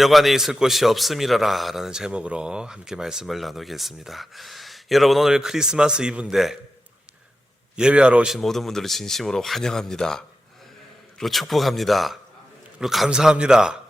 여관에 있을 곳이 없음이라라 라는 제목으로 함께 말씀을 나누겠습니다. 여러분 오늘 크리스마스 이브인데 예배하러 오신 모든 분들을 진심으로 환영합니다. 그리고 축복합니다. 그리고 감사합니다.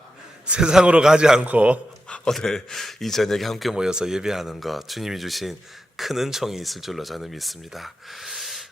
세상으로 가지 않고 오늘 이 저녁에 함께 모여서 예배하는 것 주님이 주신 큰 은총이 있을 줄로 저는 믿습니다.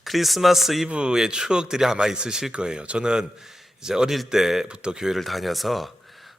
크리스마스 이브의 추억들이 아마 있으실 거예요. 저는 이제 어릴 때부터 교회를 다녀서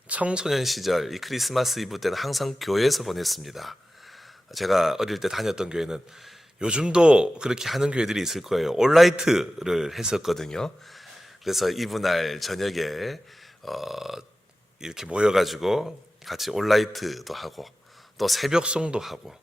청소년 시절 이 크리스마스 이브 때는 항상 교회에서 보냈습니다. 제가 어릴 때 다녔던 교회는 요즘도 그렇게 하는 교회들이 있을 거예요. 올라이트를 했었거든요. 그래서 이브날 저녁에 어, 이렇게 모여가지고 같이 올라이트도 하고 또 새벽송도 하고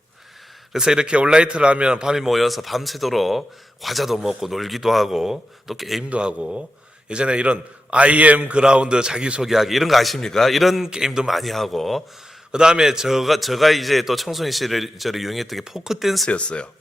그래서 이렇게 올라이트를 하면 밤에 모여서 밤새도록 과자도 먹고 놀기도 하고 또 게임도 하고 예전에 이런 IM 그라운드 자기소개하기 이런 거 아십니까? 이런 게임도 많이 하고 그 다음에 저가 저가 이제 또 청소년 시절에 유행했던 게 포크 댄스였어요.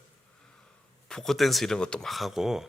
포크 댄스 이런 것도 막 하고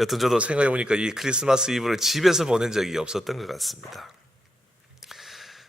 여튼 저도 생각해 보니까 이 크리스마스 이브를 집에서 보낸 적이 없었던 것 같습니다.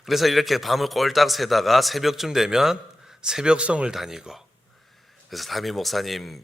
그래서 이렇게 밤을 꼴딱 새다가 새벽쯤 되면 새벽송을 다니고 그래서 담임 목사님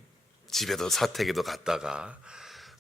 집에도 사택에도 갔다가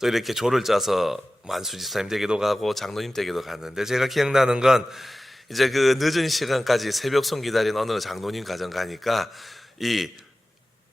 또 이렇게 조를 짜서 만수 집사님 댁에도 가고 장로님 댁에도 갔는데 제가 기억나는 건 이제 그 늦은 시간까지 새벽송 기다린 어느 장로님 가정 가니까 이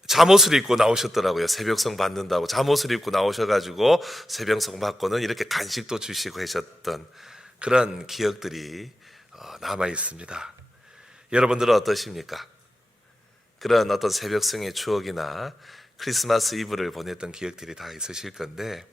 잠옷을 입고 나오셨더라고요. 새벽성 받는다고 잠옷을 입고 나오셔가지고 새벽성 받고는 이렇게 간식도 주시고 하셨던 그런 기억들이 어, 남아 있습니다. 여러분들은 어떠십니까? 그런 어떤 새벽성의 추억이나 크리스마스 이브를 보냈던 기억들이 다 있으실 건데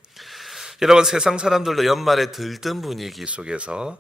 여러분 세상 사람들도 연말에 들뜬 분위기 속에서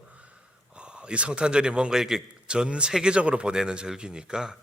어, 이 성탄절이 뭔가 이렇게 전 세계적으로 보내는 절기니까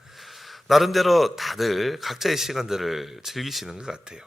나름대로 다들 각자의 시간들을 즐기시는 것 같아요.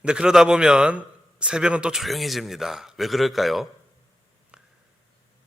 근데 그러다 보면 새벽은 또 조용해집니다. 왜 그럴까요?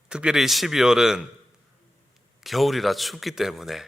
특별히 12월은 겨울이라 춥기 때문에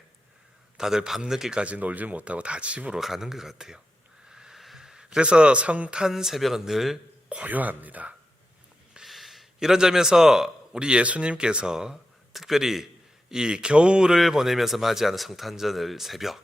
다들 밤늦게까지 놀지 못하고 다 집으로 가는 것 같아요. 그래서 성탄 새벽은 늘 고요합니다. 이런 점에서 우리 예수님께서 특별히 이 겨울을 보내면서 맞이하는 성탄절 새벽,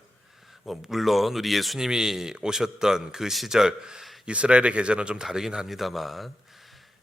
뭐 물론 우리 예수님이 오셨던 그 시절 이스라엘의 계절은 좀 다르긴 합니다만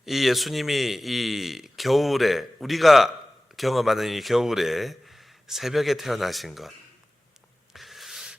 이 예수님이 이 겨울에 우리가 경험하는 이 겨울에 새벽에 태어나신 것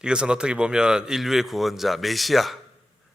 이것은 어떻게 보면 인류의 구원자 메시아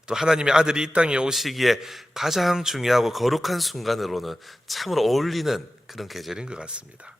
또 하나님의 아들이 이 땅에 오시기에 가장 중요하고 거룩한 순간으로는 참으로 어울리는 그런 계절인 것 같습니다.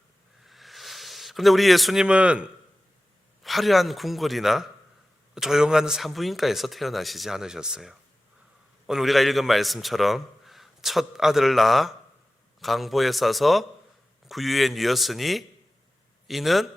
그런데 우리 예수님은 화려한 궁궐이나 조용한 산부인가에서 태어나시지 않으셨어요. 오늘 우리가 읽은 말씀처럼 첫 아들을 낳아 강보에 싸서 구유에 뉘었으니 이는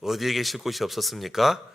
어디에 계실 곳이 없었습니까?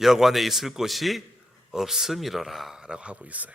여관에 있을 곳이 없음이러라 라고 하고 있어요.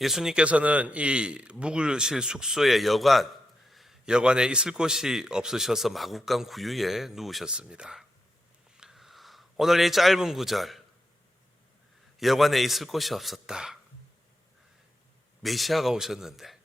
예수님께서는 이 묵으실 숙소의 여관, 여관에 있을 곳이 없으셔서 마국간 구유에 누우셨습니다. 오늘 이 짧은 구절, 여관에 있을 곳이 없었다. 메시아가 오셨는데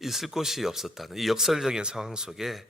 있을 곳이 없었다는 이 역설적인 상황 속에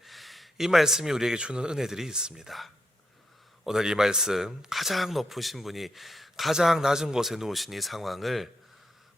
이 말씀이 우리에게 주는 은혜들이 있습니다. 오늘 이 말씀 가장 높으신 분이 가장 낮은 곳에 누우신 이 상황을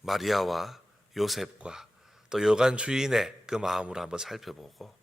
마리아와 요셉과 또 여관 주인의 그 마음으로 한번 살펴보고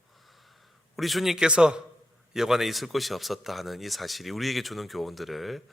우리 주님께서 여관에 있을 곳이 없었다 하는 이 사실이 우리에게 주는 교훈들을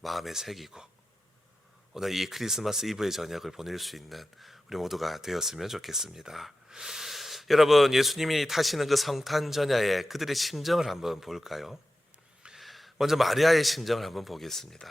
마음에 새기고 오늘 이 크리스마스 이브의 저녁을 보낼 수 있는 우리 모두가 되었으면 좋겠습니다. 여러분, 예수님이 타시는 그 성탄 전야에 그들의 심정을 한번 볼까요? 먼저 마리아의 심정을 한번 보겠습니다.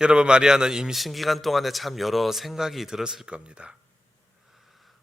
여러분, 마리아는 임신 기간 동안에 참 여러 생각이 들었을 겁니다.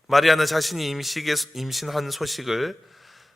마리아는 자신이 임식에, 임신한 소식을,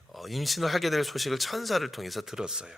어, 임신을 하게 될 소식을 천사를 통해서 들었어요.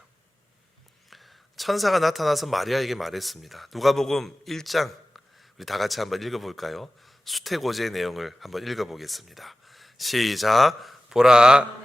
천사가 나타나서 마리아에게 말했습니다. 누가복음 1장 우리 다 같이 한번 읽어볼까요? 수태고제의 내용을 한번 읽어보겠습니다. 시작. 보라.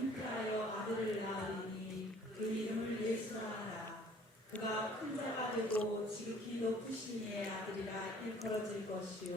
인자하여 아들을 낳으니 그 이름을 예수라 하라. 그가 큰 자가 되고 지극히 높으신 이의 아들이라 일컬어질 것이요.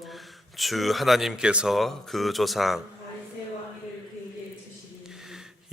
주 하나님께서 그 조상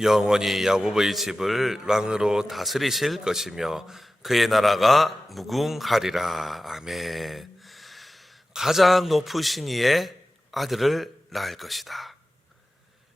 영원히 야곱의 집을 왕으로 다스리실 것이며 그의 나라가 무궁하리라. 아멘. 가장 높으신 이의 아들을 낳을 것이다.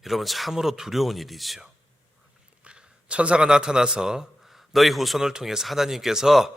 여러분 참으로 두려운 일이죠. 천사가 나타나서 너희 후손을 통해서 하나님께서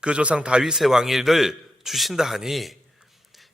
그 조상 다윗의 왕위를 주신다 하니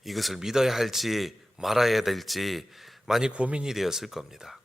이것을 믿어야 할지 말아야 될지 많이 고민이 되었을 겁니다.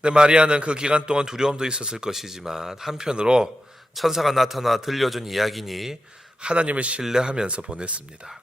근데 마리아는 그 기간 동안 두려움도 있었을 것이지만 한편으로 천사가 나타나 들려준 이야기니 하나님을 신뢰하면서 보냈습니다.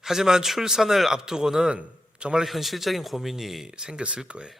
하지만 출산을 앞두고는 정말 현실적인 고민이 생겼을 거예요.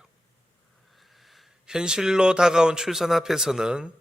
현실로 다가온 출산 앞에서는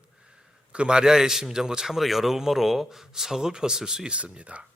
그 마리아의 심정도 참으로 여러모로 서글펐을 수 있습니다.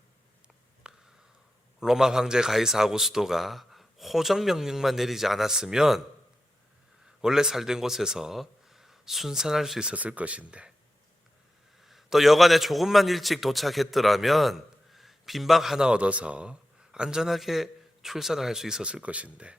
로마 황제 가이사 아구스도가 호정 명령만 내리지 않았으면 원래 살던 곳에서 순산할 수 있었을 것인데 또 여간에 조금만 일찍 도착했더라면 빈방 하나 얻어서 안전하게 출산을 할 수 있었을 것인데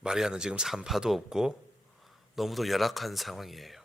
마리아는 지금 산파도 없고 너무도 열악한 상황이에요.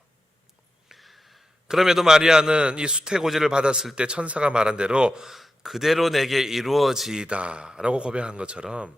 그럼에도 마리아는 이 수태고지를 받았을 때 천사가 말한 대로 그대로 내게 이루어지이다 라고 고백한 것처럼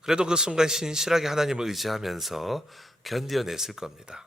그래도 그 순간 신실하게 하나님을 의지하면서 견디어냈을 겁니다.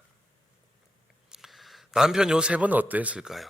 남편 요셉은 어땠을까요?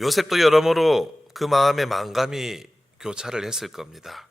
요셉도 여러모로 그 마음에 망감이 교차를 했을 겁니다.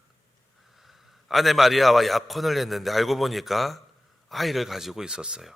아내 마리아와 약혼을 했는데 알고 보니까 아이를 가지고 있었어요.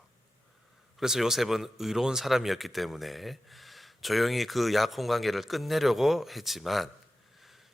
그래서 요셉은 의로운 사람이었기 때문에 조용히 그 약혼 관계를 끝내려고 했지만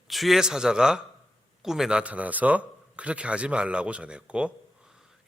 주의 사자가 꿈에 나타나서 그렇게 하지 말라고 전했고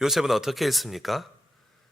요셉은 어떻게 했습니까?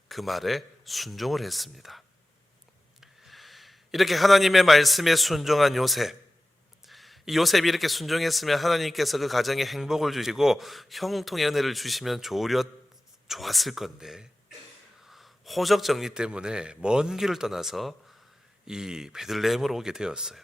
그 말에 순종을 했습니다. 이렇게 하나님의 말씀에 순종한 요셉. 이 요셉이 이렇게 순종했으면 하나님께서 그 가정에 행복을 주시고 형통의 은혜를 주시면 좋으려 좋았을 건데 호적 정리 때문에 먼 길을 떠나서 이 베들레헴으로 오게 되었어요.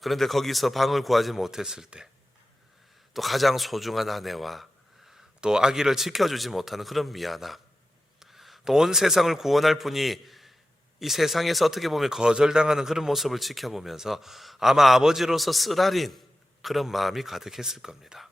그런데 거기서 방을 구하지 못했을 때 또 가장 소중한 아내와 또 아기를 지켜주지 못하는 그런 미안함 또 온 세상을 구원할 분이 이 세상에서 어떻게 보면 거절당하는 그런 모습을 지켜보면서 아마 아버지로서 쓰라린 그런 마음이 가득했을 겁니다.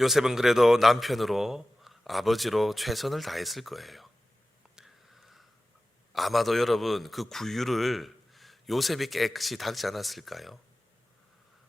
요셉은 그래도 남편으로 아버지로 최선을 다했을 거예요. 아마도 여러분 그 구유를 요셉이 깨끗이 닦지 않았을까요?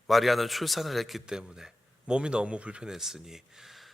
마리아는 출산을 했기 때문에 몸이 너무 불편했으니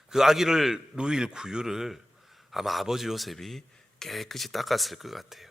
그 아기를 누일 구유를 아마 아버지 요셉이 깨끗이 닦았을 것 같아요.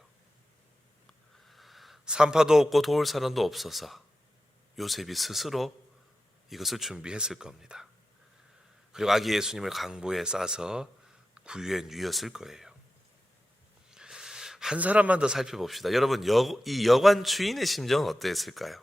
산파도 없고 도울 사람도 없어서 요셉이 스스로 이것을 준비했을 겁니다. 그리고 아기 예수님을 강보에 싸서 구유에 뉘었을 거예요. 한 사람만 더 살펴봅시다. 여러분, 여, 이 여관 주인의 심정은 어땠을까요?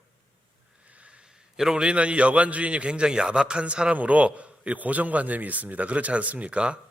여러분, 우리는 이 여관 주인이 굉장히 야박한 사람으로 고정관념이 있습니다. 그렇지 않습니까?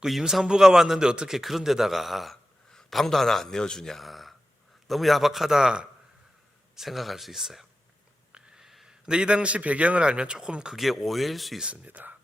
그 임산부가 왔는데 어떻게 그런 데다가 방도 하나 안 내어주냐. 너무 야박하다 생각할 수 있어요. 근데 이 당시 배경을 알면 조금 그게 오해일 수 있습니다.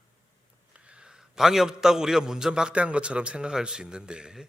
방이 없다고 우리가 문전박대한 것처럼 생각할 수 있는데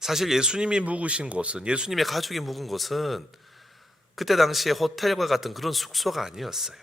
사실 예수님이 묵으신 곳은 예수님의 가족이 묵은 곳은 그때 당시에 호텔과 같은 그런 숙소가 아니었어요.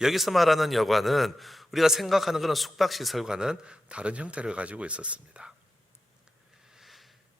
여기서 말하는 여관은 우리가 생각하는 그런 숙박 시설과는 다른 형태를 가지고 있었습니다.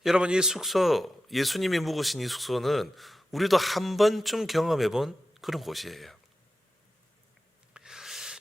여러분, 이 숙소, 예수님이 묵으신 이 숙소는 우리도 한 번쯤 경험해 본 그런 곳이에요.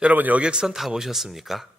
여러분, 여객선 타 보셨습니까?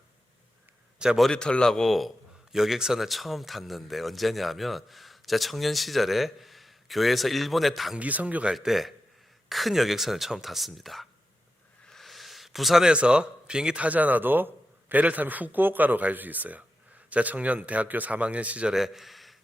제가 머리털 나고 여객선을 처음 탔는데 언제냐 하면 제가 청년 시절에 교회에서 일본에 단기 선교 갈 때 큰 여객선을 처음 탔습니다. 부산에서 비행기 타지 않아도 배를 타면 후쿠오카로 갈 수 있어요. 제가 청년 대학교 3학년 시절에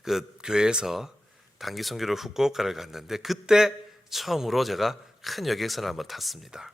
그 교회에서 단기 선교를 후쿠오카를 갔는데 그때 처음으로 제가 큰 여객선을 한번 탔습니다.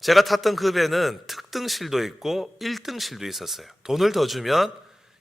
제가 탔던 그 배는 특등실도 있고 1등실도 있었어요. 돈을 더 주면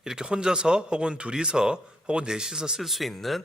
이렇게 혼자서 혹은 둘이서 혹은 넷이서 쓸 수 있는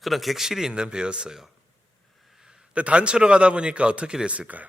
그런 객실이 있는 배였어요. 근데 단체로 가다 보니까 어떻게 됐을까요?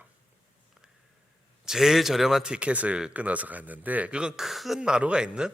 제일 저렴한 티켓을 끊어서 갔는데 그건 큰 마루가 있는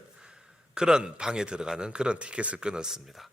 그런 방에 들어가는 그런 티켓을 끊었습니다.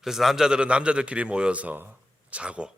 그래서 남자들은 남자들끼리 모여서 자고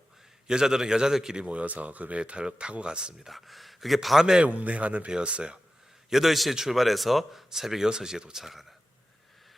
여자들은 여자들끼리 모여서 그 배에 타- 타고 갔습니다. 그게 밤에 운행하는 배였어요. 8시에 출발해서 새벽 6시에 도착하는.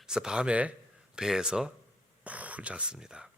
그래서 밤에 배에서 쿨 잤습니다.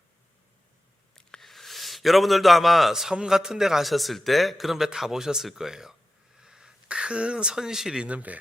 여러분들도 아마 섬 같은 데 가셨을 때 그런 배 타보셨을 거예요. 큰 선실 있는 배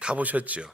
타보셨죠?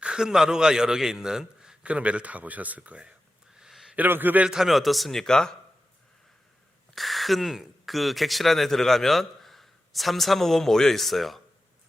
큰 마루가 여러 개 있는 그런 배를 타보셨을 거예요. 여러분 그 배를 타면 어떻습니까? 큰 그 객실 안에 들어가면 3, 3, 5, 5 모여 있어요.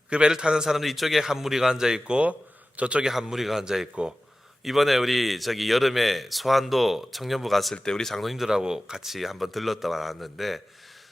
그 배를 타는 사람들 이쪽에 한 무리가 앉아 있고 저쪽에 한 무리가 앉아 있고 이번에 우리 저기 여름에 소환도 청년부 갔을 때 우리 장로님들하고 같이 한번 들렀다 왔는데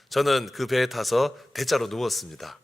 저는 그 배에 타서 대자로 누웠습니다.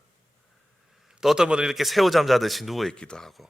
또 어떤 분은 이렇게 새우잠 자듯이 누워 있기도 하고.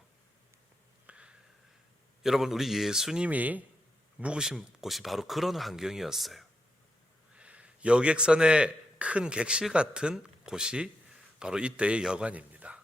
여러분 우리 예수님이 묵으신 곳이 바로 그런 환경이었어요. 여객선의 큰 객실 같은 곳이 바로 이때의 여관입니다.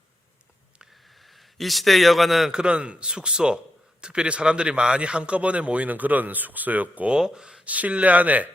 이 시대의 여관은 그런 숙소, 특별히 사람들이 많이 한꺼번에 모이는 그런 숙소였고 실내 안에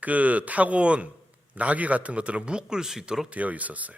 그 타고 온 나귀 같은 것들을 묶을 수 있도록 되어 있었어요.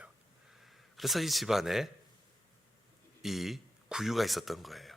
그래서 이 집안에 이 구유가 있었던 거예요.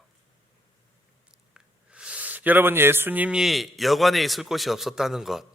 여러분 예수님이 여관에 있을 곳이 없었다는 것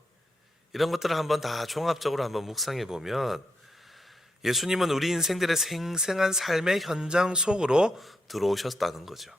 이런 것들을 한번 다 종합적으로 한번 묵상해 보면 예수님은 우리 인생들의 생생한 삶의 현장 속으로 들어오셨다는 거죠.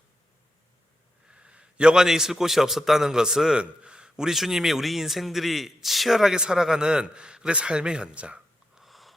여관에 있을 곳이 없었다는 것은 우리 주님이 우리 인생들이 치열하게 살아가는 그의 삶의 현장,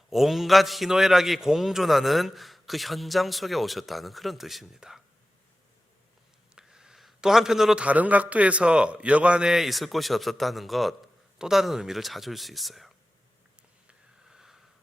온갖 희노애락이 공존하는 그 현장 속에 오셨다는 그런 뜻입니다. 또 한편으로 다른 각도에서 여관에 있을 곳이 없었다는 것, 또 다른 의미를 찾을 수 있어요.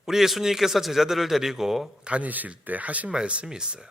우리 예수님께서 제자들을 데리고 다니실 때 하신 말씀이 있어요.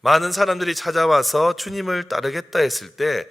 많은 사람들이 찾아와서 주님을 따르겠다 했을 때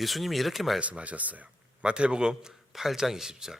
예수님이 이렇게 말씀하셨어요. 마태복음 8장 20절.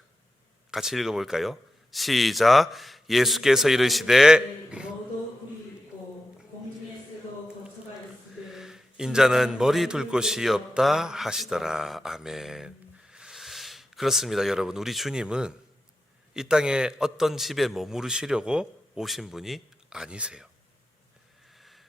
같이 읽어볼까요? 시작. 예수께서 이르시되 인자는 머리 둘 곳이 없다 하시더라. 아멘. 그렇습니다, 여러분. 우리 주님은 이 땅에 어떤 집에 머무르시려고 오신 분이 아니세요.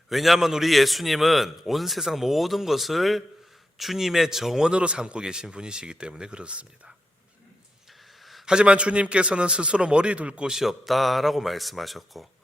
왜냐하면 우리 예수님은 온 세상 모든 것을 주님의 정원으로 삼고 계신 분이시기 때문에 그렇습니다. 하지만 주님께서는 스스로 머리 둘 곳이 없다라고 말씀하셨고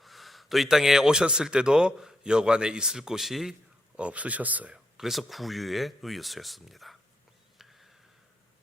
또 이 땅에 오셨을 때도 여관에 있을 곳이 없으셨어요. 그래서 구유에 누이었습니다.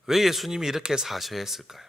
왜 예수님이 이렇게 사셔야 했을까요?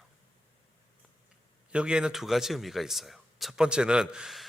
여기에는 두 가지 의미가 있어요. 첫 번째는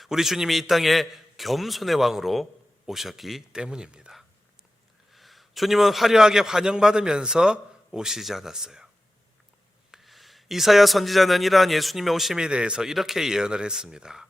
우리 주님이 이 땅에 겸손의 왕으로 오셨기 때문입니다. 주님은 화려하게 환영받으면서 오시지 않았어요. 이사야 선지자는 이러한 예수님의 오심에 대해서 이렇게 예언을 했습니다.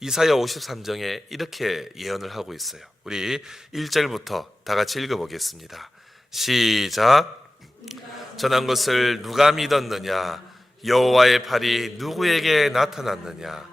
이사야 53장에 이렇게 예언을 하고 있어요. 우리 1절부터 다 같이 읽어보겠습니다. 시작. 전한 것을 누가 믿었느냐? 여호와의 팔이 누구에게 나타났느냐?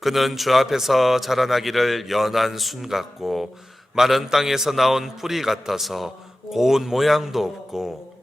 그는 주 앞에서 자라나기를 연한 순 같고 마른 땅에서 나온 뿌리 같아서 고운 모양도 없고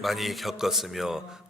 많이 겪었으며.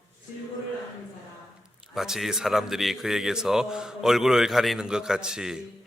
마치 사람들이 그에게서 얼굴을 가리는 것 같이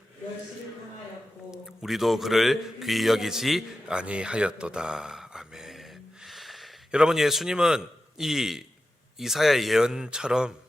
우리도 그를 귀히 여기지 아니하였도다. 아멘. 여러분 예수님은 이 이사야 예언처럼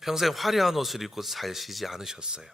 평생 화려한 옷을 입고 사시지 않으셨어요.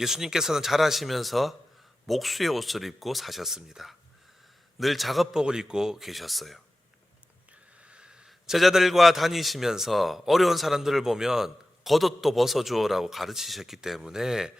예수님께서는 잘하시면서 목수의 옷을 입고 사셨습니다. 늘 작업복을 입고 계셨어요. 제자들과 다니시면서 어려운 사람들을 보면 겉옷도 벗어주어라고 가르치셨기 때문에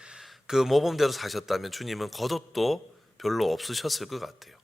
그 모범대로 사셨다면 주님은 겉옷도 별로 없으셨을 것 같아요.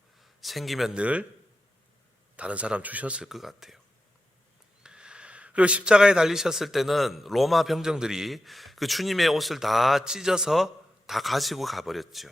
생기면 늘 다른 사람 주셨을 것 같아요. 그리고 십자가에 달리셨을 때는 로마 병정들이 그 주님의 옷을 다 찢어서 다 가지고 가버렸죠.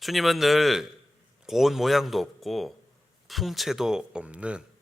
주님은 늘 고운 모양도 없고 풍채도 없는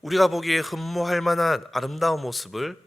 우리가 보기에 흠모할 만한 아름다운 모습을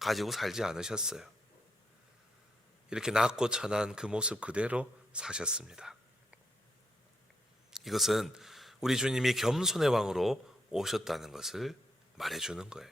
가지고 살지 않으셨어요. 이렇게 낮고 천한 그 모습 그대로 사셨습니다. 이것은 우리 주님이 겸손의 왕으로 오셨다는 것을 말해주는 거예요.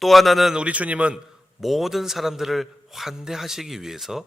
또 하나는 우리 주님은 모든 사람들을 환대하시기 위해서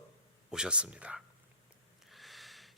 오셨습니다.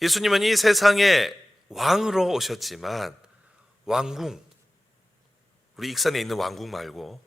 예수님은 이 세상에 왕으로 오셨지만 왕궁, 우리 익산에 있는 왕궁 말고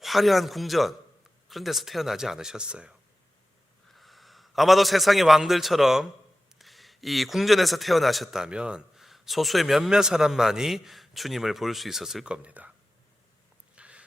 화려한 궁전 그런 데서 태어나지 않으셨어요. 아마도 세상의 왕들처럼 이 궁전에서 태어나셨다면 소수의 몇몇 사람만이 주님을 볼 수 있었을 겁니다.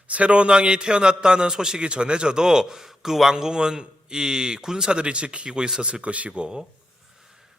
새로운 왕이 태어났다는 소식이 전해져도 그 왕궁은 이 군사들이 지키고 있었을 것이고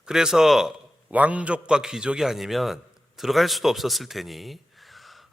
그래서 왕족과 귀족이 아니면 들어갈 수도 없었을 테니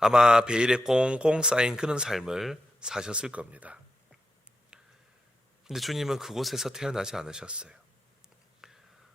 아마 베일에 꽁꽁 쌓인 그런 삶을 사셨을 겁니다. 근데 주님은 그곳에서 태어나지 않으셨어요.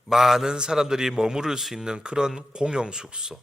많은 사람들이 머무를 수 있는 그런 공용 숙소.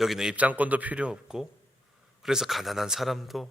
여기는 입장권도 필요 없고, 그래서 가난한 사람도,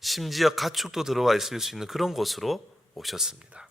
심지어 가축도 들어와 있을 수 있는 그런 곳으로 오셨습니다.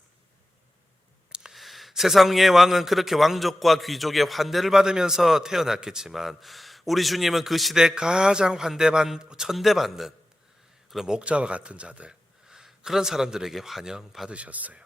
세상의 왕은 그렇게 왕족과 귀족의 환대를 받으면서 태어났겠지만, 우리 주님은 그 시대에 가장 환대받, 천대받는 그런 목자와 같은 자들, 그런 사람들에게 환영받으셨어요.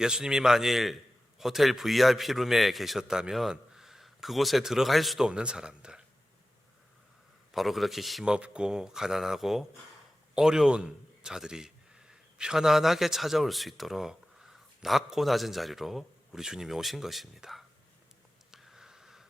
예수님이 만일 호텔 VIP 룸에 계셨다면 그곳에 들어갈 수도 없는 사람들. 바로 그렇게 힘없고 가난하고 어려운 자들이 편안하게 찾아올 수 있도록 낮고 낮은 자리로 우리 주님이 오신 것입니다.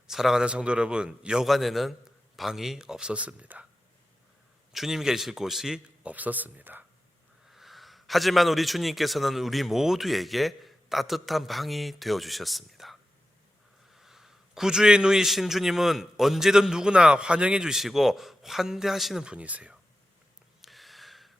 사랑하는 성도 여러분, 여관에는 방이 없었습니다. 주님 계실 곳이 없었습니다. 하지만 우리 주님께서는 우리 모두에게 따뜻한 방이 되어 주셨습니다. 구주의 누이신 주님은 언제든 누구나 환영해 주시고 환대하시는 분이세요.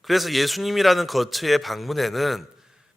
그래서 예수님이라는 거처의 방문에는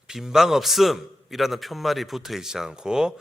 빈방 없음이라는 편말이 붙어 있지 않고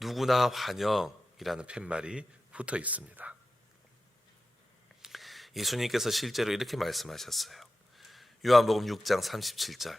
누구나 환영 이라는 팻말이 붙어 있습니다. 예수님께서 실제로 이렇게 말씀하셨어요. 요한복음 6장 37절.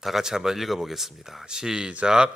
다 같이 한번 읽어보겠습니다. 시작.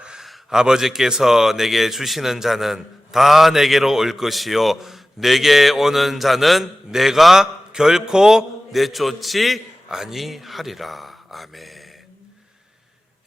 아버지께서 내게 주시는 자는 다 내게로 올 것이요. 내게 오는 자는 내가 결코 내쫓지 아니하리라. 아멘.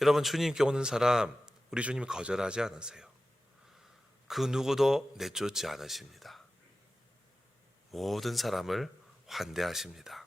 여러분, 주님께 오는 사람, 우리 주님 거절하지 않으세요. 그 누구도 내쫓지 않으십니다. 모든 사람을 환대하십니다.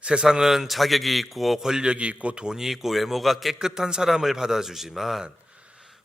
세상은 자격이 있고 권력이 있고 돈이 있고 외모가 깨끗한 사람을 받아주지만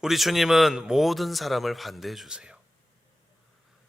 우리 주님은 모든 사람을 환대해 주세요.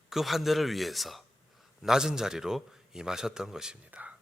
그 환대를 위해서 낮은 자리로 임하셨던 것입니다.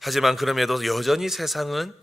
하지만 그럼에도 여전히 세상은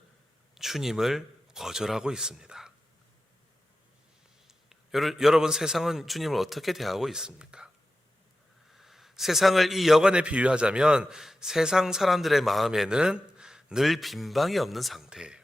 주님을 거절하고 있습니다. 여러분, 세상은 주님을 어떻게 대하고 있습니까? 세상을 이 여관에 비유하자면 세상 사람들의 마음에는 늘 빈방이 없는 상태예요.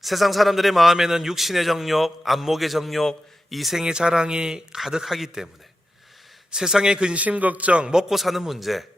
세상 사람들의 마음에는 육신의 정욕, 안목의 정욕, 이생의 자랑이 가득하기 때문에 세상의 근심 걱정, 먹고 사는 문제,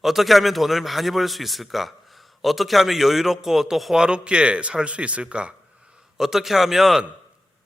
어떻게 하면 돈을 많이 벌 수 있을까? 어떻게 하면 여유롭고 또 호화롭게 살 수 있을까? 어떻게 하면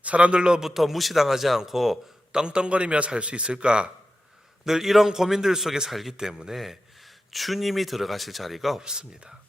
사람들로부터 무시당하지 않고 떵떵거리며 살 수 있을까? 늘 이런 고민들 속에 살기 때문에 주님이 들어가실 자리가 없습니다.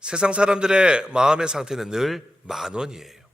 세상 사람들의 마음의 상태는 늘 만원이에요.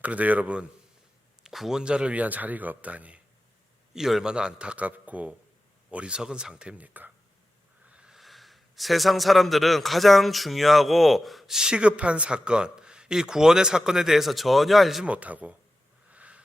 그런데 여러분, 구원자를 위한 자리가 없다니, 이 얼마나 안타깝고 어리석은 상태입니까? 세상 사람들은 가장 중요하고 시급한 사건, 이 구원의 사건에 대해서 전혀 알지 못하고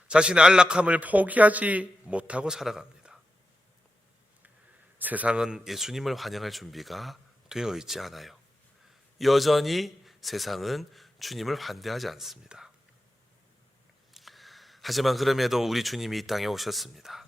자신의 안락함을 포기하지 못하고 살아갑니다. 세상은 예수님을 환영할 준비가 되어 있지 않아요. 여전히 세상은 주님을 환대하지 않습니다. 하지만 그럼에도 우리 주님이 이 땅에 오셨습니다.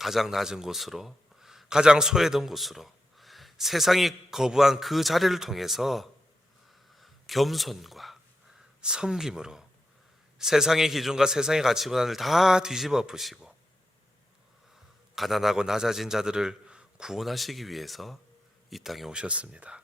가장 낮은 곳으로, 가장 소외된 곳으로, 세상이 거부한 그 자리를 통해서 겸손과 섬김으로 세상의 기준과 세상의 가치관을 다 뒤집어 엎으시고 가난하고 낮아진 자들을 구원하시기 위해서 이 땅에 오셨습니다.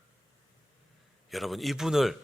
여러분, 이분을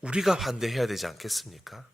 우리가 환대해야 되지 않겠습니까?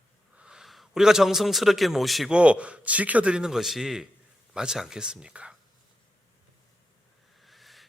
우리가 정성스럽게 모시고 지켜드리는 것이 맞지 않겠습니까?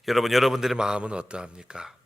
여러분, 여러분들의 마음은 어떠합니까?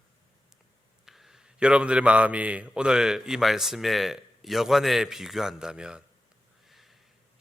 여러분들의 마음이 오늘 이 말씀에 여관에 비교한다면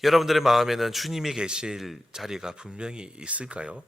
여러분들의 마음에는 주님이 계실 자리가 분명히 있을까요?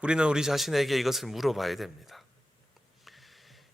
우리는 우리 자신에게 이것을 물어봐야 됩니다.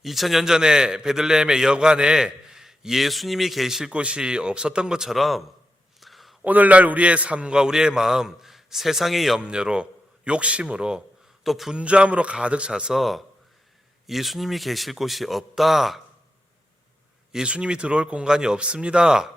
2000년 전에 베들레헴의 여관에 예수님이 계실 곳이 없었던 것처럼 오늘날 우리의 삶과 우리의 마음 세상의 염려로 욕심으로 또 분주함으로 가득 차서 예수님이 계실 곳이 없다. 예수님이 들어올 공간이 없습니다.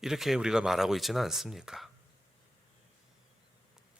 이렇게 우리가 말하고 있지는 않습니까?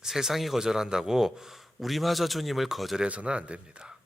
세상이 거절한다고 우리마저 주님을 거절해서는 안 됩니다.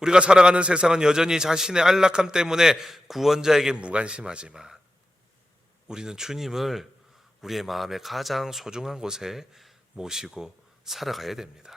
우리가 살아가는 세상은 여전히 자신의 안락함 때문에 구원자에게 무관심하지만 우리는 주님을 우리의 마음의 가장 소중한 곳에 모시고 살아가야 됩니다.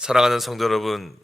사랑하는 성도 여러분,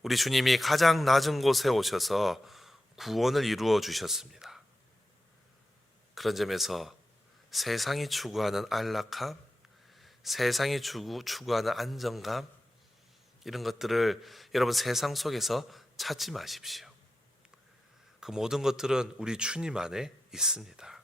우리 주님이 가장 낮은 곳에 오셔서 구원을 이루어 주셨습니다. 그런 점에서 세상이 추구하는 안락함, 세상이 추구, 추구하는 안정감, 이런 것들을 여러분 세상 속에서 찾지 마십시오. 그 모든 것들은 우리 주님 안에 있습니다.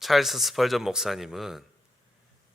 찰스 스펄전 목사님은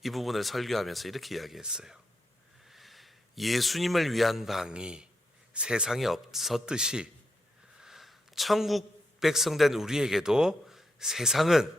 이 부분을 설교하면서 이렇게 이야기했어요. 예수님을 위한 방이 세상에 없었듯이 천국 백성된 우리에게도 세상은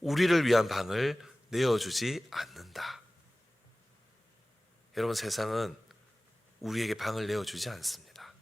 우리를 위한 방을 내어주지 않는다. 여러분 세상은 우리에게 방을 내어주지 않습니다.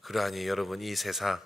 그러하니 여러분 이 세상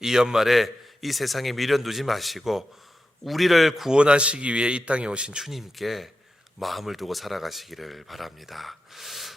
이 연말에 이 세상에 미련 두지 마시고 우리를 구원하시기 위해 이 땅에 오신 주님께 마음을 두고 살아가시기를 바랍니다.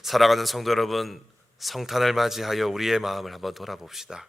사랑하는 성도 여러분, 성탄을 맞이하여 우리의 마음을 한번 돌아봅시다.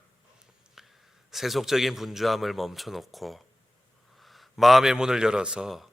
세속적인 분주함을 멈춰놓고 마음의 문을 열어서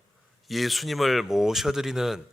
예수님을 모셔드리는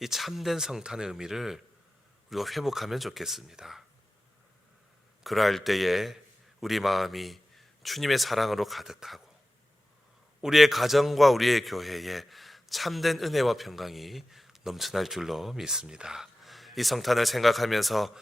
이 참된 성탄의 의미를 우리가 회복하면 좋겠습니다. 그러할 때에 우리 마음이 주님의 사랑으로 가득하고 우리의 가정과 우리의 교회에 참된 은혜와 평강이 넘쳐날 줄로 믿습니다. 이 성탄을 생각하면서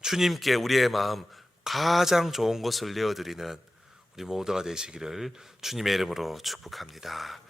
주님께 우리의 마음 가장 좋은 것을 내어드리는 우리 모두가 되시기를 주님의 이름으로 축복합니다.